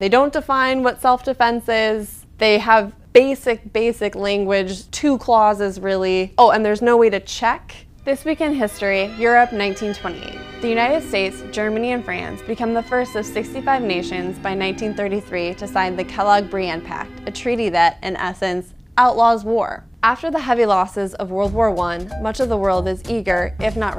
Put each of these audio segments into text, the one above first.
They don't define what self-defense is. They have basic, basic language, two clauses really. Oh, and there's no way to check. This week in history, Europe 1928. The United States, Germany, and France become the first of 65 nations by 1933 to sign the Kellogg-Briand Pact, a treaty that, in essence, outlaws war. After the heavy losses of World War I, much of the world is eager, if not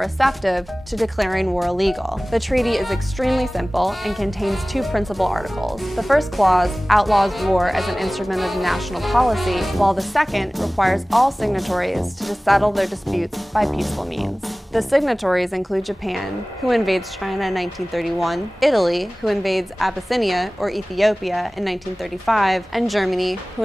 receptive, to declaring war illegal. The treaty is extremely simple and contains two principal articles. The first clause outlaws war as an instrument of national policy, while the second requires all signatories to settle their disputes by peaceful means. The signatories include Japan, who invades China in 1931, Italy, who invades Abyssinia or Ethiopia in 1935, and Germany, who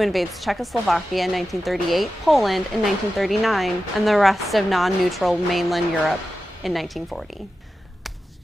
invades Czechoslovakia in 1938, Poland in 1939, and the rest of non-neutral mainland Europe in 1940.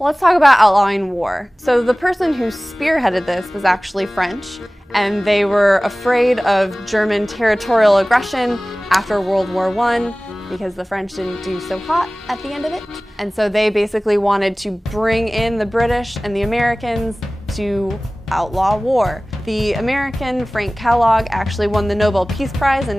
Let's talk about outlawing war. So the person who spearheaded this was actually French, and they were afraid of German territorial aggression after World War I because the French didn't do so hot at the end of it. And so they basically wanted to bring in the British and the Americans to outlaw war. The American Frank Kellogg actually won the Nobel Peace Prize in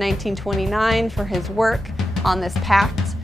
1929 for his work on this pact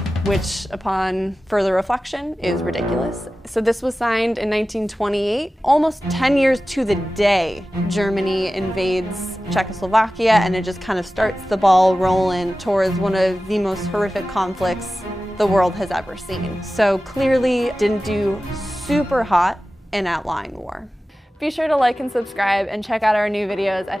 which upon further reflection is ridiculous. So this was signed in 1928. Almost 10 years to the day, Germany invades Czechoslovakia and it just kind of starts the ball rolling towards one of the most horrific conflicts the world has ever seen. So clearly didn't do super hot in outlawing war. Be sure to like and subscribe and check out our new videos at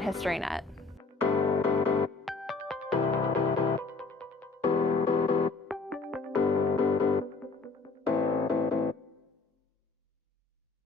HistoryNet.